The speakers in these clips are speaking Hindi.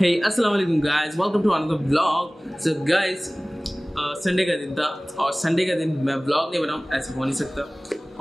Hey, अस्सलाम वालेकुम guys. Welcome to another vlog. So guys, Sunday का दिन था और संडे का दिन मैं ब्लॉग नहीं बनाऊँ ऐसा हो नहीं सकता।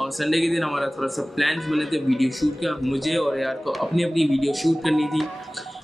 और संडे के दिन हमारा थोड़ा सा प्लान्स बने थे वीडियो शूट का। मुझे और यार को अपनी अपनी वीडियो शूट करनी थी।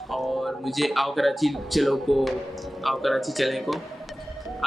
और मुझे आओ कराची चलो को आओ कराची चले को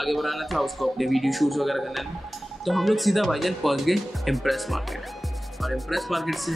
आगे बढ़ाना था उसको अपने वीडियो शूट्स वगैरह करने था तो हम लोग सीधा भाईजान पहुँच गए इम्प्रेस मार्केट और इम्प्रेस मार्केट से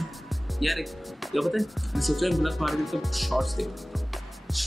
यार क्या पता है सोचा इम्प्रेस मार्केट का शॉर्ट्स देखा।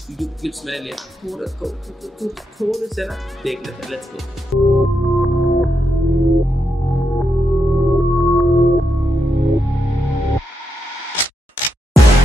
वीडियो क्लिप्स मैंने लिया थोड़ा थोड़ा थोड़े से ना देख लेते हैं लेट्स गो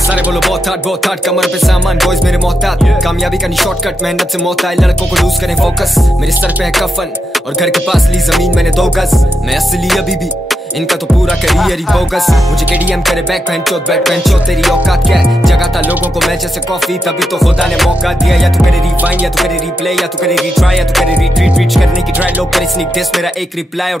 सारे बोलो बहुत हार्ड बहुत हार्ड कमर पे सामान बॉयज़ मेरे मोहतात। कामयाबी का नहीं शॉर्टकट मेहनत से मौत आए लड़कों को लूज करें फोकस मेरे सर पे है कफन और घर के पास ली ज़मीन मैंने दो गज। मैं असली अभी भी इनका तो पूरा करियर ही बोगस मुझे केडीएम करे बैक पहन चोत बैक पहन चोत तेरी औकात क्या है? जगाता लोगों को मैं जैसे कॉफ़ी तभी तो खुदा ने मौका दिया। या तू करे रिवाइन या तू करे रिप्ले या तू करे रिट्राई या तू करे रिट्रीट रीच करने की ट्राई लोग करे स्निक डिस मेरा एक रिप्लाई और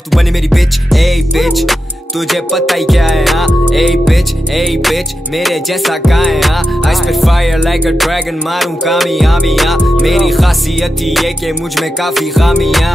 तू बने मेरी बिच ए बिच तुझे पता ही क्या है हाँ? ए बिच ए बिच मेरे जैसा कहाँ है हाँ? I spit fire like a dragon मारूं कामयाबियाँ मेरी खासियत ही है कि मुझमें काफ़ी खामियाँ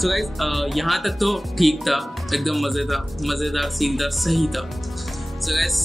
सो गाइस यहाँ तक तो ठीक था एकदम मज़े था मज़ेदार सीन था सही था। सो गाइस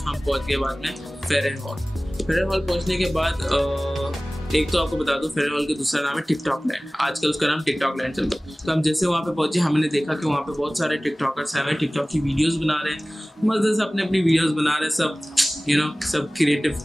हम पहुँच गए बाद में फेरन हॉल फेरन हॉल पहुँचने के बाद uh, एक तो आपको बता दूँ फेरन हॉल का दूसरा नाम है टिकटॉक लैंड आजकल उसका नाम टिकटॉक लैंड चलता है। तो हम जैसे वहाँ पे पहुँचे हमने देखा कि वहाँ पे बहुत सारे टिकटॉकर्स आए हुए टिकटॉक की वीडियोस बना रहे हैं। मज़े से अपने अपनी वीडियोस बना रहे हैं सब यू नो सब क्रिएटिव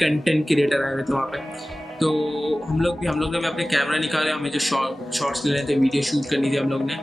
कंटेंट क्रिएटर आए हुए थे वहाँ पे। तो हम लोग भी, हम लोग ने भी अपने कैमरा निकाले, हमें जो शॉर्ट शॉर्ट्स लेने थे वीडियो शूट करनी थी हम लोग ने,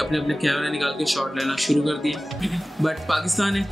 अपने अपने कैमरा निकाल के शॉट लेना शुरू कर दिए। बट पाकिस्तान है,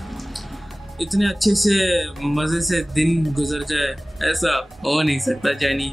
इतने अच्छे से, मज़े से दिन गुजर जाए, ऐसा हो नहीं सकता जैनी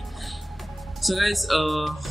सो गाइस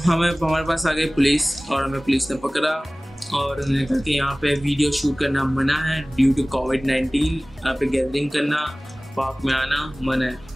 हमें, हमारे पास आ गई पुलिस और हमें पुलिस ने पकड़ा और उन्होंने कहा कि यहाँ पे वीडियो शूट करना मना है ड्यू टू कोविड नाइन्टीन यहाँ पे गैदरिंग करना पार्क में आना मना है।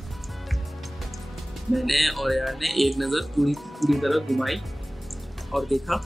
मैंने और यार ने एक नज़र पूरी पूरी तरह घुमाई और देखा।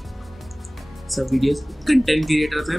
सब वीडियोस कंटेंट क्रिएटर थे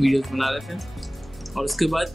वीडियोस बना रहे थे। और उसके बाद,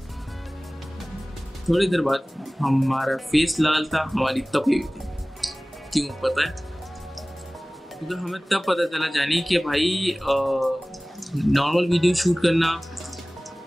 थोड़ी देर बाद हमारा फेस लाल था, हमारी तपी हुई थी। क्यों पता है? क्योंकि तो हमें तब पता चला जानी कि भाई नॉर्मल वीडियो शूट करना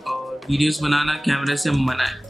और वीडियोस बनाना कैमरे से मना है।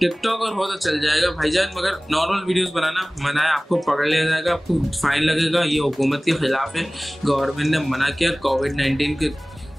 टिकटॉक और हो तो चल जाएगा भाईजान, मगर नॉर्मल वीडियोस बनाना मना है आपको पकड़ लिया जाएगा, आपको फाइन लगेगा। ये हुकूमत के खिलाफ है। गवर्नमेंट ने मना किया कोविड नाइन्टीन के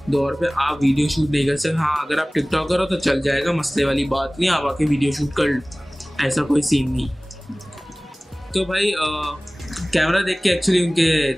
दौर पे। आप वीडियो शूट नहीं कर सकते। हाँ अगर आप टिकटॉकर करो तो चल जाएगा मसले वाली बात नहीं, आप आके वीडियो शूट कर लो। ऐसा कोई सीन नहीं। तो भाई कैमरा देख के एक्चुअली उनके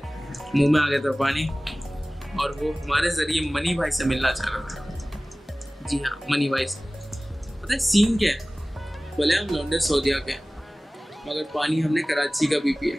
मुँह में आ गया था पानी। और वो हमारे ज़रिए मनी भाई से मिलना चाह रहा था। जी हाँ मनी भाई से। पता है सीन क्या है? बोले हम लौंडे सऊदिया के मगर पानी हमने कराची का भी पिया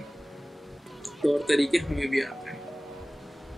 तौर तरीके हमें भी आते हैं।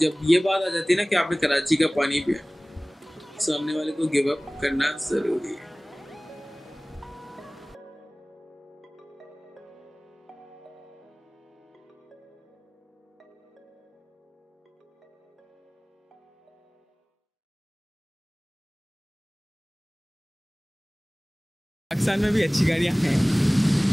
जब ये बात आ जाती है ना कि आपने कराची का पानी पिया सामने वाले को गिव अप करना ज़रूरी है। पाकिस्तान में भी अच्छी गाड़ियाँ हैं।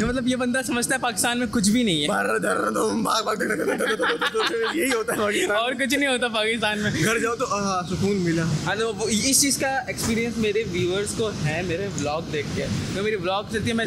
तो मतलब ये बंदा समझता है पाकिस्तान में कुछ भी नहीं है। यही होता है पाकिस्तान। और कुछ नहीं होता पाकिस्तान में। घर जाओ तो सुकून मिला। हाँ तो इस चीज़ का एक्सपीरियंस मेरे व्यूअर्स को है मेरे व्लॉग देख के। तो मेरी व्लॉग चलती है मैं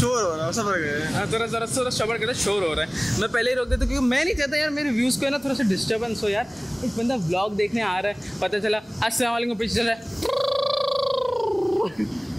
शोर हो रहा है हाँ थोड़ा ज़रा थोड़ा शबर करता शोर हो रहा है। मैं पहले ही रोक देता क्योंकि मैं नहीं चाहता यार मेरे व्यूज़ को है ना थोड़ा सा डिस्टर्बेंस हो यार। एक बंदा व्लॉग देखने आ रहा है पता चला अस्सलाम वालेकुम पीछे चल रहा है।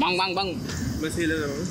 बंग बंग बंग मैं सही लग रहा हूँ।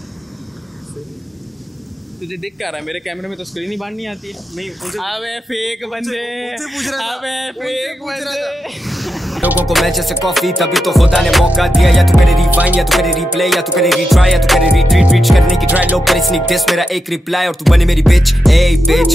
तुझे दिख क्या रहा है? मेरे कैमरे में तो स्क्रीन ही बाँध नहीं आती है। नहीं अबे फेक बंदे। पूछ रहा अबे फेक बंदे। लोगों को मैं जैसे कॉफ़ी तभी तो खुदा ने मौका दिया। या तू करे रिवाइन या तू करे रिप्ले या तू करे रिट्राई या तू करे रिट्रीट रीच करने की ट्राई लोग करे स्निक डिस मेरा एक रिप्लाई और तू बने मेरी बिच ए बिच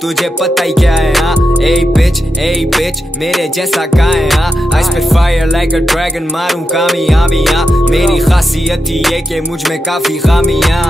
तुझे पता ही क्या है हाँ? ए बिच ए बिच मेरे जैसा कहाँ है हाँ I spit fire like a dragon मारूं कामयाबियाँ मेरी खासियत ही है कि मुझमें काफ़ी खामियाँ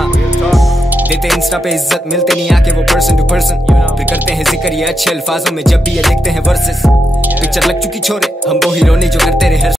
देते इंस्टा पे इज़्ज़त मिलते नहीं आके वो पर्सन टू पर्सन फिर करते हैं ज़िक्र ये अच्छे अल्फाजों में जब भी ये लिखते हैं वर्सेस पिक्चर लग चुकी छोरे हम वो हीरो नहीं जो करते रहे